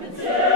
compensate.